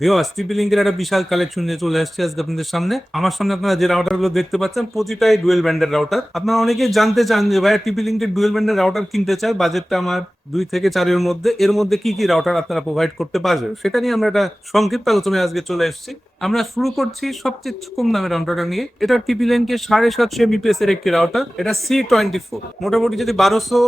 ভিওয়াস টিপি লিঙ্কের একটা বিশাল কালেকশন নিয়ে চলে আসছে আজকে আপনাদের সামনে। আমার সামনে আপনারা যে রাউটারগুলো দেখতে পাচ্ছেন, প্রতিটাই ডুয়েল ব্যান্ডের রাউটার আপনারা অনেকেই জানতে চান যে ভাই টিপি লিঙ্কের ডুয়েল ব্যান্ডের রাউটার কিনতে চাই বাজেটটা আমার দুই থেকে চারের মধ্যে। এর মধ্যে কি কি রাউটার আপনারা প্রোভাইড করতে পারবেন? সেটা নিয়ে আমরা একটা সংক্ষিপ্ত আলোচনায় আজকে চলে এসেছি। আমরা শুরু করছি সবচেয়ে কম দামের রাউটারটা নিয়ে। এটা টিপি লিঙ্কের সাড়ে সাতশো এমবিপিএস এর একটি রাউটার এটা সি টোয়েন্টি ফোর মোটামুটি যদি বারোশো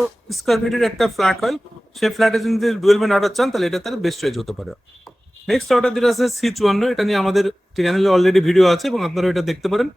স্কোয়ার ফিটের একটা ফ্ল্যাট হয় সেই ফ্ল্যাটে যদি ডুয়েল ব্যান্ড রাউটার চান, তাহলে এটা তার বেস্ট চয়েস হতে পারে। নেক্সট অর্ডার যেটা আছে সি চুয়ান্ন এটা নিয়ে আমাদের চ্যানেলে অলরেডি ভিডিও আছে এবং আপনারা এটা দেখতে পারেন।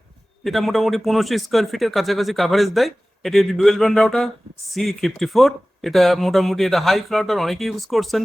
এটা মোটামুটি পনেরোশো স্কোয়ার ফিটের কাছাকাছি কাভারেজ দেয়। এটি একটি dual band router C fifty four এটা মোটামুটি এটা হাই ফ্লাউটার অনেকেই ইউজ করছেন।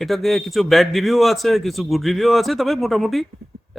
এটা দিয়ে কিছু ব্যাড রিভিউ আছে, কিছু গুড রিভিউ আছে, তবে মোটামুটি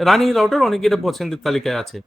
রানিং রাউটার অনেকে এটা পছন্দের তালিকায় আছে।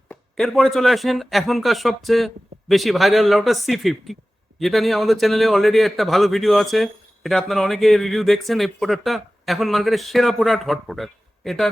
এরপরে চলে আসেন এখনকার সবচেয়ে বেশি ভাইরাল রাউটার সি ফিফটি যেটা নিয়ে আমাদের চ্যানেলে অলরেডি একটা ভালো ভিডিও আছে। এটা আপনারা অনেকে রিভিউ দেখছেন এই প্রোডাক্টটা এখন মার্কেটে সেরা প্রোডাক্ট হট প্রোডাক্ট এটা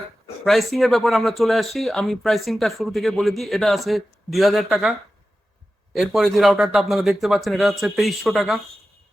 প্রাইসিং এর ব্যাপারে আমরা চলে আসি। আমি প্রাইসিংটা শুরু থেকে বলে দিই। এটা আছে দুই হাজার টাকা। এরপরে যে রাউটারটা আপনারা দেখতে পাচ্ছেন, এটা হচ্ছে তেইশশো টাকা।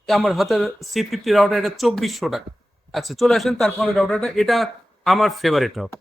আমার হাতের সি ফিফটি রাউটার এটা চব্বিশশো টাকা। আচ্ছা চলে আসেন তারপরে রাউটারটা এটা আমার ফেভারিট রাউটার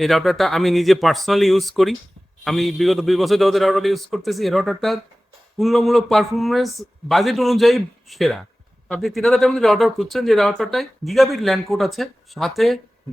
এই রাউটারটা আমি নিজে পার্সোনালি ইউজ করি। আমি বিগত দুই বছর ধরে রাউটার ইউজ করতেছি। এই রাউটারটার তুলনামূলক পারফরমেন্স বাজেট অনুযায়ী সেরা। আপনি তিন হাজার টাকার মধ্যে রাউটার খুঁজছেন, যে রাউটারটায় গিগাবিট ল্যান্ড কোড আছে, সাথে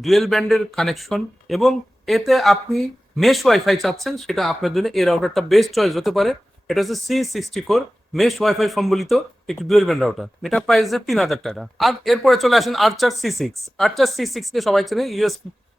ডুয়েল ব্যান্ডের কানেকশন এবং এতে আপনি মেশ ওয়াইফাই চাচ্ছেন, সেটা আপনার জন্য এই রাউটারটা বেস্ট চয়েস হতে পারে। এটা হচ্ছে C sixty four mesh WiFi সম্বলিত একটি ডুয়েল ব্যান্ড রাউটার এটা প্রাইস তিন হাজার টাকা। আর এরপরে চলে আসেন Archer C six Archer C six কে সবাই চেনে ইউএস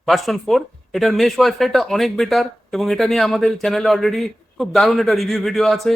ভার্সন ফোর এটার মেশ ওয়াইফাইটা অনেক বেটার এবং এটা নিয়ে আমাদের চ্যানেলে অলরেডি খুব দারুণ একটা রিভিউ ভিডিও আছে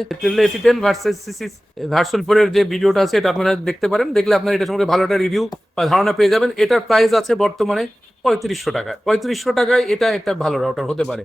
FE ten versus CC version ফোরের যে ভিডিওটা আছে, এটা আপনারা দেখতে পারেন। দেখলে আপনারা এটা সম্পর্কে ভালো একটা রিভিউ বা ধারণা পেয়ে যাবেন। এটার প্রাইস আছে বর্তমানে পঁয়ত্রিশশো টাকায়। পঁয়ত্রিশশো টাকায় এটা একটা ভালো রাউটার হতে পারে।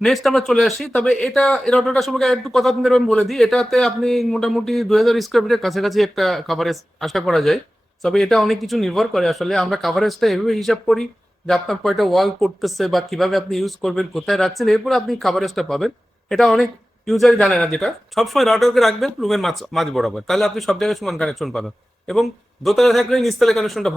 নেক্সট আমরা চলে আসি। তবে এটা, এই রাউটারটা সম্পর্কে একটু কথা আপনাদের আমি বলে দিই। এটাতে আপনি মোটামুটি দুই হাজার স্কোয়ার ফিটের কাছাকাছি একটা কাভারেজ আশা করা যায়। তবে এটা অনেক কিছু নির্ভর করে আসলে। আমরা কাভারেজটা এভাবে হিসাব করি যে আপনার কয়টা ওয়াল করতেছে বা কীভাবে আপনি ইউজ করবেন, কোথায় রাখছেন, এরপর আপনি কাভারেজটা পাবেন। এটা অনেক ইউজারই জানে না যেটা। সবসময় রাউটারকে রাখবেন রুমের মাঝ মাঝ বরাবর। তাহলে আপনি সব জায়গায় সমান কানেকশন পাবেন। এবং দোতলা থাকলে নিচতলা কানেকশনটা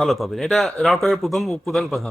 ভালো পাবেন। এটা রাউটারের প্রথম, প্রধান কথা।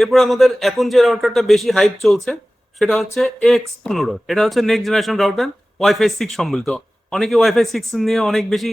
এরপর আমাদের এখন যে রাউটারটা বেশি হাইপ চলছে, সেটা হচ্ছে এক্স পনেরো। এটা হচ্ছে next generation router WiFi six সম্বলিত। অনেকে ওয়াইফাই সিক্স নিয়ে অনেক বেশি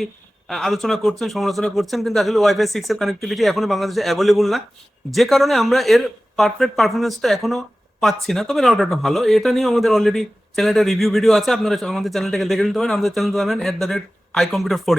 আলোচনা করছেন, সমালোচনা করছেন, কিন্তু আসলে ওয়াইফাই সিক্স এর কানেক্টিভিটি এখনও বাংলাদেশে অ্যাভেলেবল না। যে কারণে আমরা এর পারফেক্ট পারফরমেন্সটা এখনও পাচ্ছি না, তবে রাউটারটা ভালো। এটা নিয়ে আমাদের অলরেডি চ্যানেলটা রিভিউ ভিডিও আছে, আপনারা আমাদের চ্যানেলটাকে দেখে নিতে পারেন, আমাদের চ্যানেল জানেন at the rate I computer four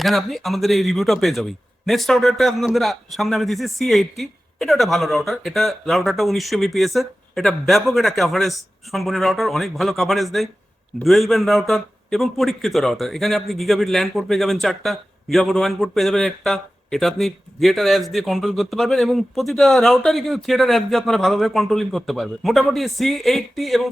এখানে আপনি আমাদের এই রিভিউটা পেয়ে যাবেন। নেক্সট রাউটারটা আপনাদের সামনে আমি দিচ্ছি সি এইটটি এটা একটা ভালো রাউটার এটা রাউটারটা উনিশশো বিপিএস এর এটা ব্যাপক এটা কাভারেজ সম্পূর্ণ রাউটার অনেক ভালো কাভারেজ দেয়। ডুয়েল ব্যান্ড রাউটার এবং পরীক্ষিত রাউটার এখানে আপনি গিগাবিট ল্যান্ড পোর্ট পেয়ে যাবেন চারটা গিগাবিট ওয়ান পোর্ট পেয়ে যাবেন একটা। এটা আপনি থিয়েটার অ্যাপস দিয়ে কন্ট্রোল করতে পারবেন এবং প্রতিটা রাউটারই কিন্তু থিয়েটার অ্যাপ দিয়ে আপনারা ভালোভাবে কন্ট্রোলিং করতে পারবেন। মোটামুটি সি এইটটি এবং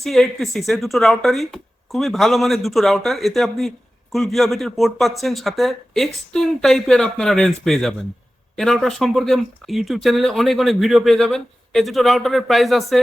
সি এইটটি সিক্স এই দুটো রাউটারই খুবই ভালো মানের দুটো রাউটার এতে আপনি কুল গিগাবিটের পোর্ট পাচ্ছেন, সাথে এক্সটেন্ড টাইপের আপনারা রেঞ্জ পেয়ে যাবেন। এই রাউটার সম্পর্কে ইউটিউব চ্যানেলে অনেক অনেক ভিডিও পেয়ে যাবেন। এই দুটো রাউটারের প্রাইস আছে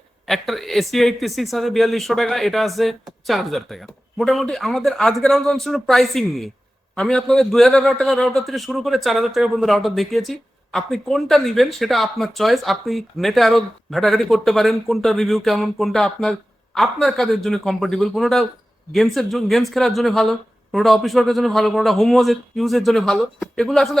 একটা এসি এইটটি সিক্স আছে বিয়াল্লিশশো টাকা, এটা আছে চার হাজার টাকা। মোটামুটি আমাদের আজকের আলোচনা প্রাইসিং নিয়ে। আমি আপনাদের দুই হাজার টাকা রাউটার থেকে শুরু করে চার হাজার টাকা পর্যন্ত রাউটার দেখিয়েছি। আপনি কোনটা নেবেন সেটা আপনার চয়েস আপনি নেটে আরও ঘাটাঘাটি করতে পারেন কোনটা রিভিউ কেমন, কোনটা আপনার আপনার কাজের জন্য কম্পার্টেবল কোনোটা গেমসের জন্য গেমস খেলার জন্য ভালো, কোনোটা অফিস ওয়ার্কের জন্য ভালো, কোনোটা হোম ইউজের জন্য ভালো। এগুলো আসলে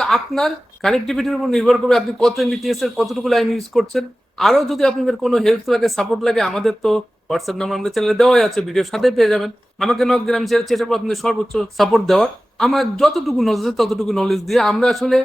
আপনার কানেক্টিভিটির উপর নির্ভর করবে আপনি কত এমবিটিএস এর কতটুকু লাইন ইউজ করছেন। আরও যদি আপনাদের কোনো হেল্প লাগে সাপোর্ট লাগে, আমাদের তো হোয়াটসঅ্যাপ নাম্বার আমাদের চ্যানেলে দেওয়াই আছে ভিডিওর সাথে পেয়ে যাবেন। আমাকে নক চে- চেষ্টা করব আপনাদের সর্বোচ্চ সাপোর্ট দেওয়ার। আমার যতটুকু নলেজ ততটুকু নলেজ দিয়ে আমরা আসলে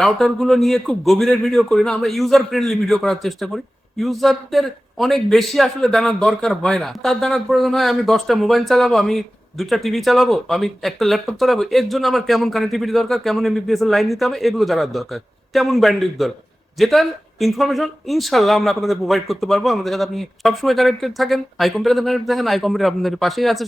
রাউটারগুলো নিয়ে খুব গভীরের ভিডিও করি না, আমরা ইউজার ফ্রেন্ডলি ভিডিও করার চেষ্টা করি। ইউজারদের অনেক বেশি আসলে জানার দরকার হয় না। তার দানার প্রয়োজন হয়, আমি দশটা মোবাইল চালাবো, আমি দুটা টিভি চালাবো, আমি একটা ল্যাপটপ চালাবো, এর জন্য আমার কেমন কানেক্টিভিটি দরকার, কেমন এমবিপিএস এর লাইন দিতে হবে, এগুলো জানার দরকার, কেমন ব্যান্ডউইথ দরকার। যেটার ইনফরমেশন ইনশাল্লাহ আমরা আপনাদের প্রোভাইড করতে পারব। আমাদের সাথে আপনি সবসময় কানেক্টেড থাকেন আই কম্পিউটার কানেক্টেড থাকেন আই কম্পিউটার আপনাদের পাশেই আছে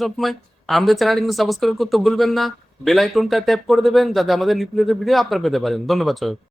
সবসময়। আমাদের চ্যানেল কিন্তু সাবস্ক্রাইব করতে ভুলবেন না। বেল আইকনটা ট্যাপ করে দেবেন, যাতে আমাদের নিউক্লিয়ার ভিডিও আপনারা পেতে পারেন। ধন্যবাদ সবাই